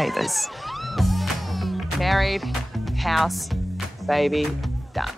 hate this. Married, house, baby, done.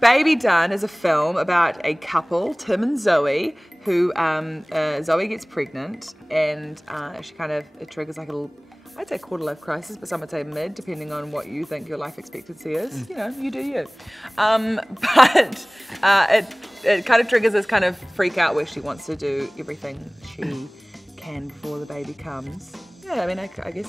Baby Done is a film about a couple, Tim and Zoe, who um, uh, Zoe gets pregnant and uh, she kind of it triggers like a little, I'd say quarter life crisis, but some would say mid, depending on what you think your life expectancy is. You know, you do you. Um, but uh, it it kind of triggers this kind of freak out where she wants to do everything she can before the baby comes. Yeah, I mean, I, I guess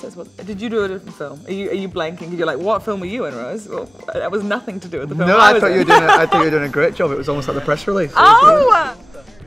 that's what. Did you do a different film? Are you are you blanking? 'Cause You're like, what film were you in, Rose? Well, that was nothing to do with the film. No, I was thought you were doing. A, I thought you were doing a great job. It was almost like the press release. Oh!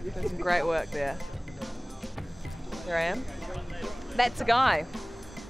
Did some great work there. Here I am. That's a guy.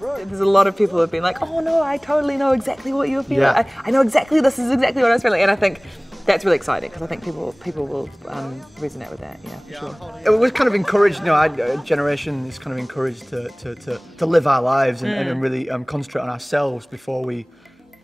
There's a lot of people who have been like, oh no, I totally know exactly what you're feeling. Yeah. I, I know exactly this is exactly what I was feeling, and I think that's really exciting because I think people people will um, resonate with that. Yeah, for sure. it was kind of encouraged, you know, our uh, generation is kind of encouraged to, to, to, to live our lives and, and really um, concentrate on ourselves before we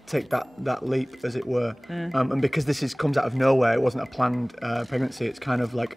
take that, that leap, as it were. Um, and because this is comes out of nowhere, it wasn't a planned uh, pregnancy. It's kind of like,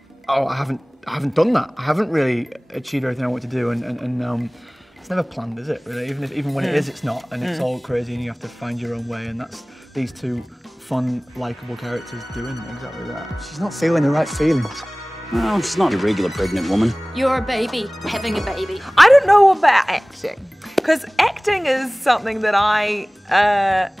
oh, I haven't I haven't done that. I haven't really achieved everything I want to do, and and, and um, it's never planned, is it? Really, even if even when it is, it's not, and it's all crazy, and you have to find your own way. And that's these two fun, likable characters doing exactly that. She's not feeling the right feelings. No, she's not a regular pregnant woman. You're a baby, having a baby. I don't know about acting because acting is something that I uh,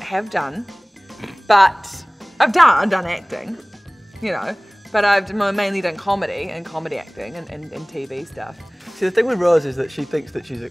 have done, but I've done I've done acting, you know, but I've mainly done comedy and comedy acting and, and, and TV stuff. See, the thing with Rose is that she thinks that she's a,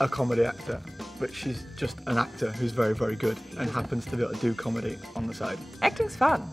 a comedy actor, but she's just an actor who's very, very good and happens to be able to do comedy on the side. Acting's fun,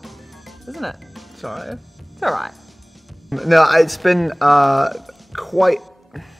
isn't it? It's alright. It's all right. No, it's been uh, quite.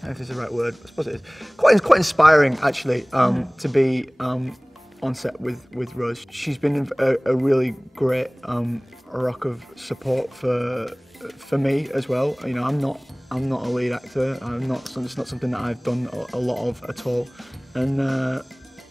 If it's the right word. I suppose it is. Quite, quite inspiring actually um, to be um, on set with with Rose. She's been a, a really great um, rock of support for for me as well. You know, I'm not I'm not a lead actor. I'm not. It's not something that I've done a, a lot of at all. And uh,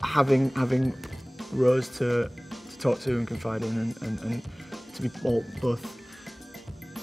having having Rose to, to talk to and confide in and, and, and to be all both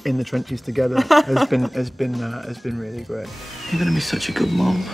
in the trenches together has been has been uh, has been really great. You're gonna be such a good mom.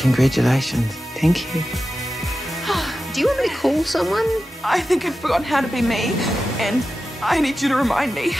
Congratulations. Thank you. Do you want me to call someone? I think I've forgotten how to be me, and I need you to remind me.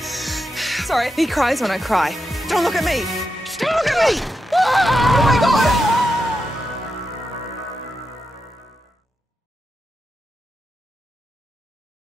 Sorry, he cries when I cry. Don't look at me. Look at me. Oh my god.